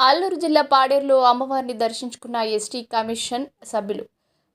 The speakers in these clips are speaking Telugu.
అల్లూరు జిల్లా పాడేరులో అమ్మవారిని దర్శించుకున్న ఎస్టీ కమిషన్ సభ్యులు.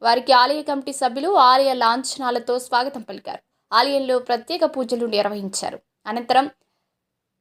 వారికి ఆలయ కమిటీ సభ్యులు ఆలయ లాంఛనాలతో స్వాగతం పలికారు. ఆలయంలో ప్రత్యేక పూజలు నిర్వహించారు. అనంతరం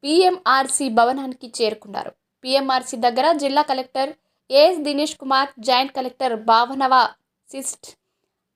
పిఎంఆర్సీ భవనానికి చేరుకున్నారు. పిఎంఆర్సీ దగ్గర జిల్లా collector AS Dinesh Kumar joint collector భావనవ సిస్ట్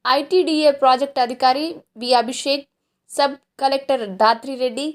ఐటీడీఏ ప్రాజెక్ట్ అధికారి V Abhishek sub collector Dhatri Reddy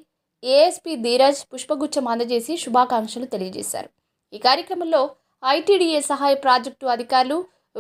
ASP Dheeraj పుష్పగుచ్చం అందజేసి శుభాకాంక్షలు తెలియజేశారు. ఈ కార్యక్రమంలో ఐటీడీఏ సహాయ ప్రాజెక్టు అధికారులు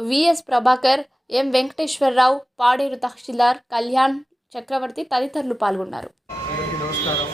V S Prabhakar M Venkateswara Rao Paderu తహసీల్దార్ కళ్యాణ్ చక్రవర్తి తదితరులు పాల్గొన్నారు. నమస్కారం.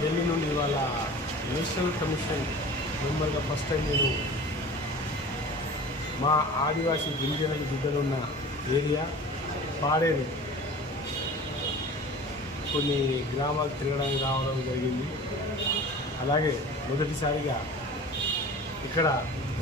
ఢిల్లీ నుండి ఇవాళ నేషనల్ కమిషన్ మెంబర్గా ఫస్ట్ టైం నేను మా ఆదివాసీ గిరిజనుల బిడ్డలున్న ఏరియా పాడేరు కొన్ని గ్రామాలు తిరగడానికి రావడం జరిగింది. అలాగే మొదటిసారిగా ఇక్కడ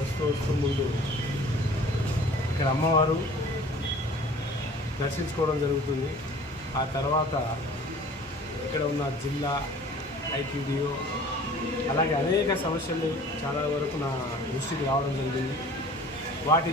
వస్తూ వస్తూ ముందు ఇక్కడ అమ్మవారు దర్శించుకోవడం జరుగుతుంది. ఆ తర్వాత ఇక్కడ ఉన్న జిల్లా ఐటీడీఓ అలాగే అనేక సమస్యలు చాలా వరకు నా దృష్టికి రావడం జరిగింది. వాటి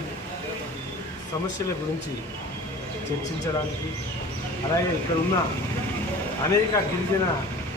సమస్యల గురించి చర్చించడానికి అలాగే ఇక్కడ ఉన్న అనేక గిరిజన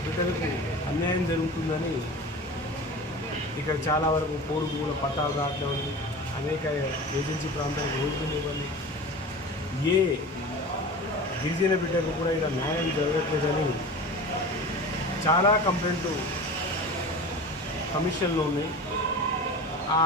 బిడ్డలకు అన్యాయం జరుగుతుందని ఇక్కడ చాలా వరకు పోడు భూముల పట్టాలు రావడం అనేక ఏజెన్సీ ప్రాంతాలకు రోడ్లు ఏ గిరిజన బిడ్డకు కూడా ఇక్కడ న్యాయం జరగట్లేదని చాలా కంప్లైంట్లు కమిషన్లో ఉన్నాయి. ఆ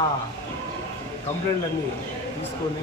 కంప్లైంట్లన్నీ తీసుకొని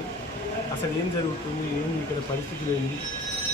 అసలు ఏం జరుగుతుంది ఏం ఇక్కడ పరిస్థితులు లేని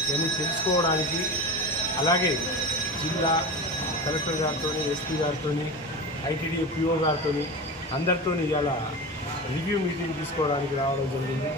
ఇవన్నీ తెలుసుకోవడానికి అలాగే జిల్లా కలెక్టర్ గారితో ఎస్పీ గారితో ఐటీడీ పిఓ గారితో అందరితో ఇవాళ రివ్యూ మీటింగ్ తీసుకోవడానికి రావడం జరిగింది.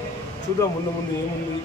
చూద్దాం ముందు ముందు ఏముంది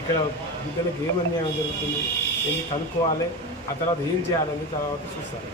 ఇక్కడ బిడ్డలకు ఏం అన్యాయం జరుగుతుంది ఏంటి కనుక్కోవాలి ఆ తర్వాత ఏం చేయాలని తర్వాత చూస్తారు